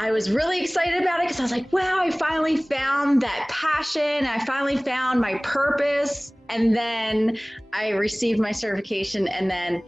I was really excited about it because I was like, wow, I finally found that passion. I finally found my purpose. And then I received my certification and then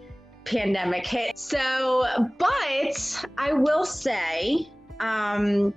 pandemic hit. So, but I will say, um,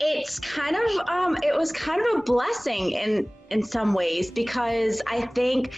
it's kind of um, it was kind of a blessing in in some ways because I think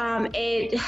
um, it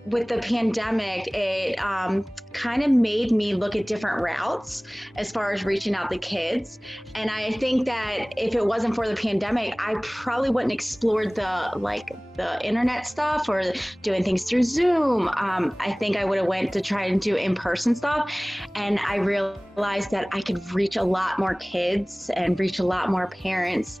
with the pandemic, it um, kind of made me look at different routes as far as reaching out to kids. And I think that if it wasn't for the pandemic, I probably wouldn't explored the like the internet stuff or doing things through Zoom. Um, I think I would have went to try and do in-person stuff, and I realized that I could reach a lot more kids and reach a lot more parents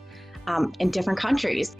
um, in different countries.